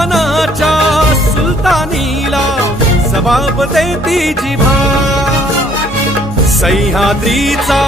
सुलतानाच्या सुलतानीला जबाब देती जिभा. सह्याद्रीचा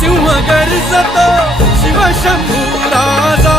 सिंह गर्जतो शिवशंभू राजा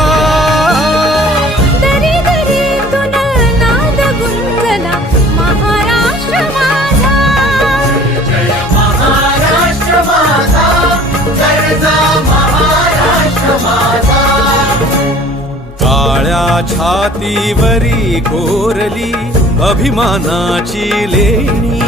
छातीवरी कोरली अभिमानाची लेणी.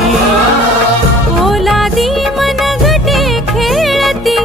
ओलादी मन गटे खेळती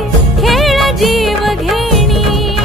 खेळ जीव घेणी.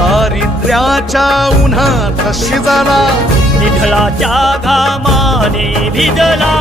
दारिद्र्याच्या उन्हात शिजला निधळाच्या घामाने भिजला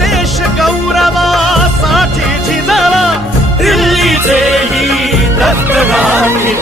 देश गौरवासाठी झिजला. दिल्लीचेही दत्तगाठी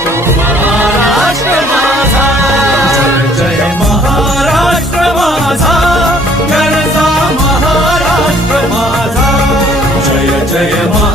在远方